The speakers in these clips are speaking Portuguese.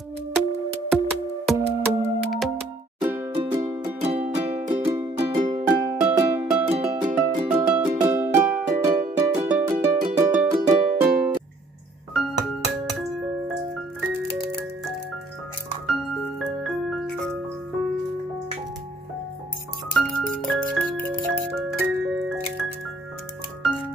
you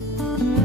Música